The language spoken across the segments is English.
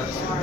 Happy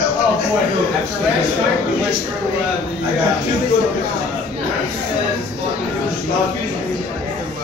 Oh boy, after last night, we went through, the, uh,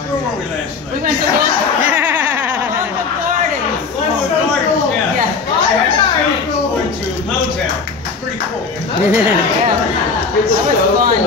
Where were we last night? We went to Longwood Gardens. Longwood Gardens, yeah. I a chance going to Motown, pretty cool. Yeah. It was fun.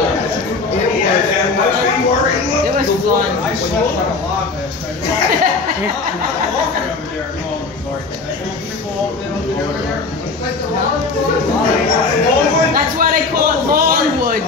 It was fun. I slept on a log last night. I'm Walking over there at Longwood Gardens. I know people all been over there. That's why they call it Longwood.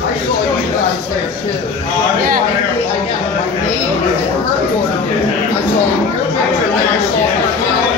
I saw you guys there too. Yeah. I got my name and her one. I saw your picture and I saw her now.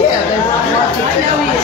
Yeah, they were. I know he is.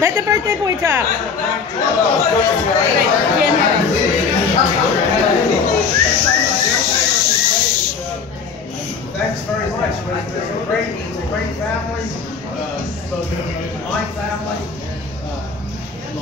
Let the birthday boy talk.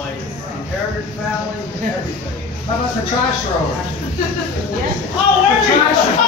Inherited family, everything. How about the trash throwers? Oh, where are you?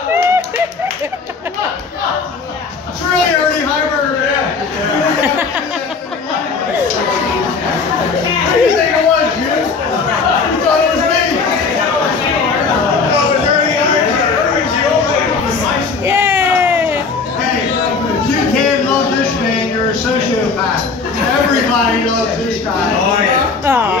Everybody loves this guy. Oh, yeah. Aw.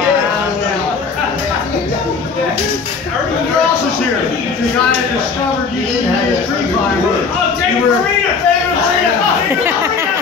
Who else is here? The guy that discovered you didn't have a tree climber. Oh, David You were- Farina, David Farina, David Farina.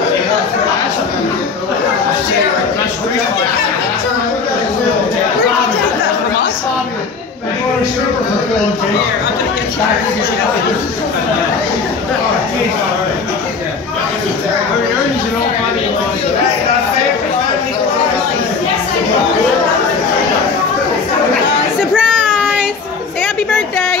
Surprise! Say happy birthday.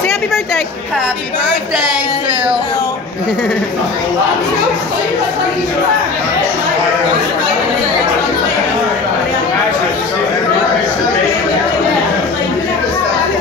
Say happy birthday. Happy birthday, Phil.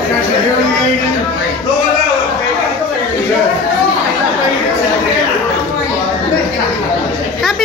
Got your hearing aid in?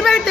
Happy birthday.